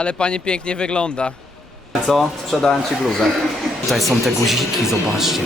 Ale pani pięknie wygląda. Co? Sprzedałem ci bluzę. Tutaj są te guziki, zobaczcie.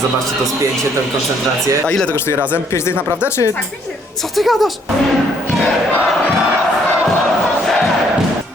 Zobaczcie to spięcie, tę koncentrację. A ile to kosztuje razem? 5 dych naprawdę, czy... Co ty gadasz?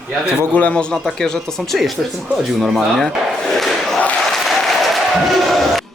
Ja To w ogóle można takie, że to są czyjeś, ktoś tym chodził normalnie.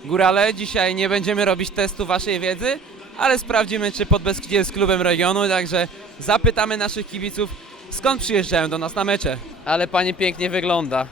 Górale, dzisiaj nie będziemy robić testu waszej wiedzy, ale sprawdzimy, czy Podbeskidzie jest klubem regionu, także zapytamy naszych kibiców, skąd przyjeżdżają do nas na mecze. Ale pani pięknie wygląda.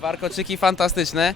Warkoczyki fantastyczne,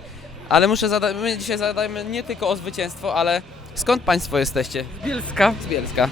ale muszę zadać, my dzisiaj zadajemy nie tylko o zwycięstwo, ale skąd państwo jesteście? Bielska. Z Bielska.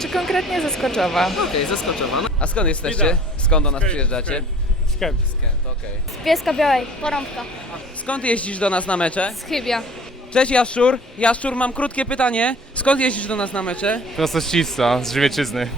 Czy konkretnie zaskoczowa? Okej, zaskoczowana. A skąd jesteście? Skąd do nas przyjeżdżacie? Z. Z Kent, okej. Pieska Białej, porąbka. Skąd jeździsz do nas na mecze? Z Chybia. Cześć Jaszczur. Jaszczur, mam krótkie pytanie. Skąd jeździsz do nas na mecze? Prosto z Cisza, z Żywiecczyzny.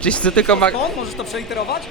Czyś tylko ma... Możesz to przeliterować?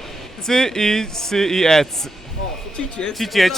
Cy i sy i ec. Cicieć.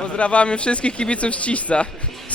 Pozdrawiamy wszystkich kibiców z.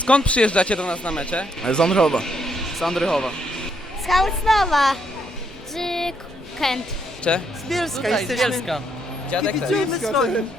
Skąd przyjeżdżacie do nas na mecze? Z Androwa. Z Andrychowa. Z Hałcnowa. Czy Kent. Cze? Z Bielska Tutaj, z jesteśmy. Bielska. Dziadek też. Kibicujemy swoim.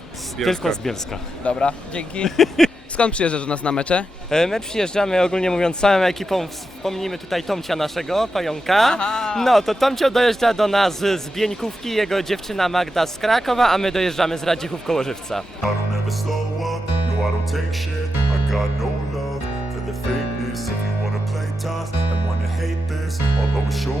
Tylko z Bielska. Dobra, dzięki. Skąd przyjeżdżasz do nas na mecze? E, My przyjeżdżamy ogólnie mówiąc całą ekipą, wspomnimy tutaj Tomcia naszego, pająka. No to Tomcio dojeżdża do nas z Bieńkówki, jego dziewczyna Magda z Krakowa, a my dojeżdżamy z Radzichów Kołożywca. I don't ever slow up, no I don't take shit. I got no love for the fakeness. If you wanna play tough and wanna hate this, I'll always show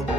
up.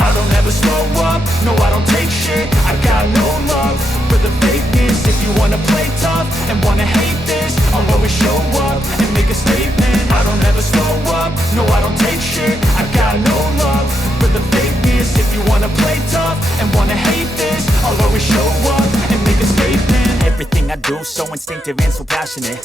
I don't ever slow up, no I don't take shit. I got no love for the fakeness. If you wanna play tough and wanna hate this, I'll always show up and make a statement. I don't ever slow up, no I don't take shit. I got no love for the fakeness. If you wanna play tough and wanna hate this, I'll always show up and make a statement. Everything I do so instinctive and so passionate.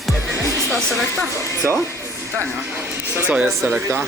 Co? Co jest selekta?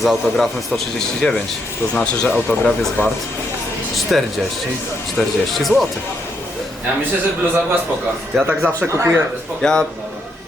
Z autografem 139. To znaczy, że autograf jest wart 40. 40 zł. Ja myślę, że bluza była spoko. Ja tak zawsze kupuję. Ja,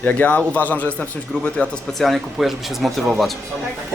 jak ja uważam, że jestem w czymś gruby, to ja to specjalnie kupuję, żeby się zmotywować.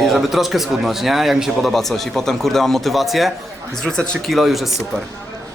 I żeby troszkę schudnąć, nie? Jak mi się podoba coś. I potem, kurde, mam motywację, zrzucę 3 kilo i już jest super.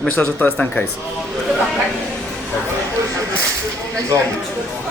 Myślę, że to jest ten case.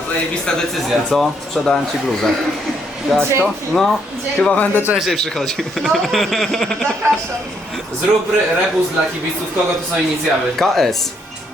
Zajebista decyzja. Co? Sprzedałem ci bluzę. Widziałaś to? No, chyba będę częściej przychodził. Zrób re- rebus dla kibiców, kogo to są inicjały. KS.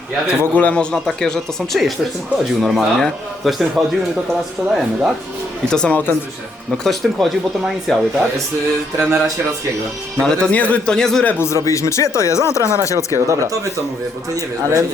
Ja To wiem. w ogóle można takie, że to są czyjeś, ktoś tym chodził normalnie. Ktoś tym chodził i my to teraz sprzedajemy, tak? I to są autent... No ktoś tym chodził, bo to ma inicjały, tak? jest y, trenera Sierockiego. No ale to niezły, to niezły rebus zrobiliśmy. Czyje to jest? No trenera Sierockiego, dobra. Tobie to mówię, bo ty nie wiesz, Ale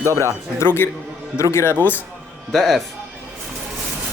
dobra, drugi, drugi rebus. DF.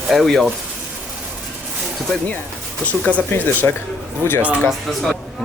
EUJ. Tutaj nie. Koszulka za 5 dyszek. 20.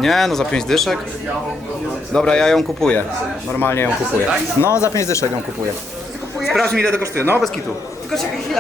Nie, no za 5 dyszek. Dobra, ja ją kupuję. Normalnie ją kupuję. No, za 5 dyszek ją kupuję. Sprawdź mi ile to kosztuje. No, bez kitu.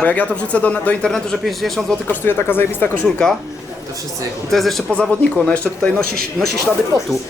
Bo jak ja to wrzucę do, do internetu, że 50 zł kosztuje taka zajebista koszulka, To wszyscy je i to jest jeszcze po zawodniku, ona jeszcze tutaj nosi, nosi ślady potu.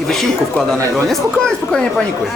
I wysiłku wkładanego. Nie, spokojnie, spokojnie, nie panikuj.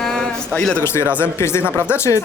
A ile to kosztuje razem? 5 dych naprawdę, czy...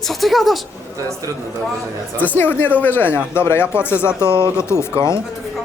Co ty gadasz? To jest trudne do uwierzenia, co? To jest nie, nie do uwierzenia. Dobra, ja płacę za to gotówką. Gotówką?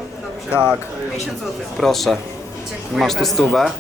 Tak. 50 zł. Proszę. Masz tu stówę.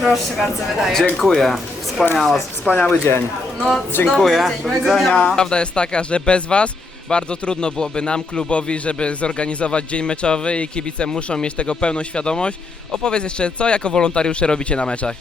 Proszę bardzo, wydaje. Dziękuję. Wspaniała, wspaniały dzień. No, Dziękuję. Do widzenia. Prawda jest taka, że bez was bardzo trudno byłoby nam, klubowi, żeby zorganizować dzień meczowy i kibice muszą mieć tego pełną świadomość. Opowiedz jeszcze, co jako wolontariusze robicie na meczach?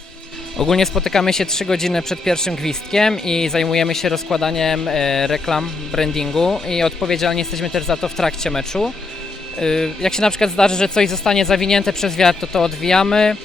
Ogólnie spotykamy się 3 godziny przed pierwszym gwizdkiem i zajmujemy się rozkładaniem e, reklam, brandingu i odpowiedzialni jesteśmy też za to w trakcie meczu. Y, Jak się na przykład zdarzy, że coś zostanie zawinięte przez wiatr, to to odwijamy.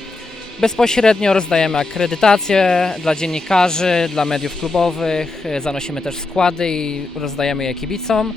Bezpośrednio rozdajemy akredytacje dla dziennikarzy, dla mediów klubowych, e, zanosimy też składy i rozdajemy je kibicom.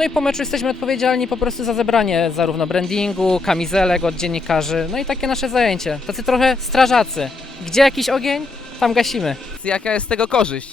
No i po meczu jesteśmy odpowiedzialni po prostu za zebranie zarówno brandingu, kamizelek od dziennikarzy, no i takie nasze zajęcie. Tacy trochę strażacy. Gdzie jakiś ogień, tam gasimy. Jaka jest z tego korzyść?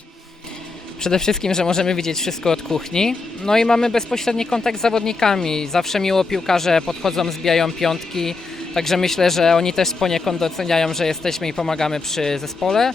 Przede wszystkim, że możemy widzieć wszystko od kuchni. No i mamy bezpośredni kontakt z zawodnikami. Zawsze miło piłkarze podchodzą, zbijają piątki. Także myślę, że oni też poniekąd doceniają, że jesteśmy i pomagamy przy zespole.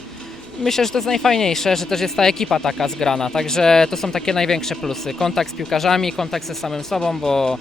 Myślę, że to jest najfajniejsze, że też jest ta ekipa taka zgrana. Także to są takie największe plusy. Kontakt z piłkarzami, kontakt ze samym sobą, bo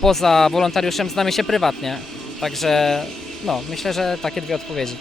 poza wolontariuszem znamy się prywatnie. Także no, myślę, że takie dwie odpowiedzi.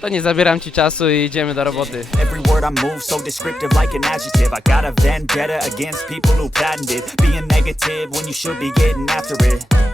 To nie zabieram ci czasu i idziemy do roboty. Every word I move so descriptive like an adjective. I got a vendetta against people who patented being negative when you should be getting after it.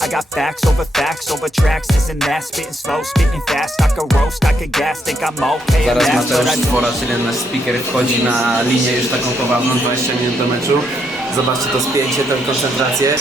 I got facts over facts over tracks, this and that, spitting slow, spitting fast. I could roast, I could gas, think I'm okay. Zaraz but Mateusz I Stwora, czyli nasz speaker, wchodzi na linię już taką poważną, 20 minut do meczu. Zobaczcie to spięcie, tę koncentrację.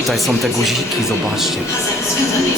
Tutaj są te guziki, zobaczcie.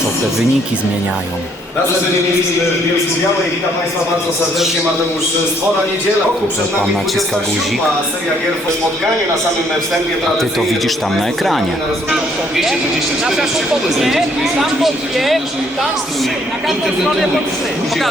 Co te wyniki zmieniają. Raz jeszcze nie mieliśmy w Bielsku Białej. Witam Państwa bardzo serdecznie. Mateusz Stwora, niedziela. Roku przed Pan naciska 27. guzik. seria gier spotkanie na samym wstępie. A ty to widzisz tam na ekranie.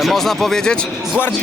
Można powiedzieć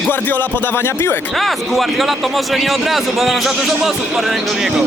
Guardiola podawania piłek. A, z Guardiola to może nie od razu, bo mam za dużo włosów porównaniu do niego.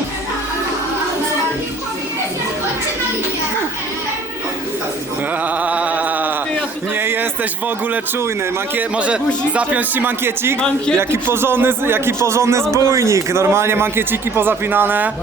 Nie jesteś w ogóle czujny. Mankie, może zapiąć ci mankiecik? Jaki porządny, z- jaki porządny zbójnik. Normalnie mankieciki pozapinane.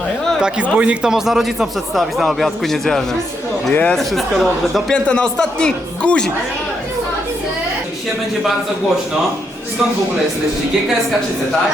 Taki zbójnik to można rodzicom przedstawić na obiadku niedzielnym. Jest wszystko dobrze. Dopięte na ostatni guzik. Dzisiaj będzie bardzo głośno. Skąd w ogóle jesteście? GKS Kaczyce, tak?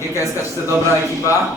GKS Kaczyce, dobra ekipa.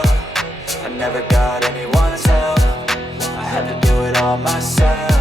I never got anyone's help. I had to do it all myself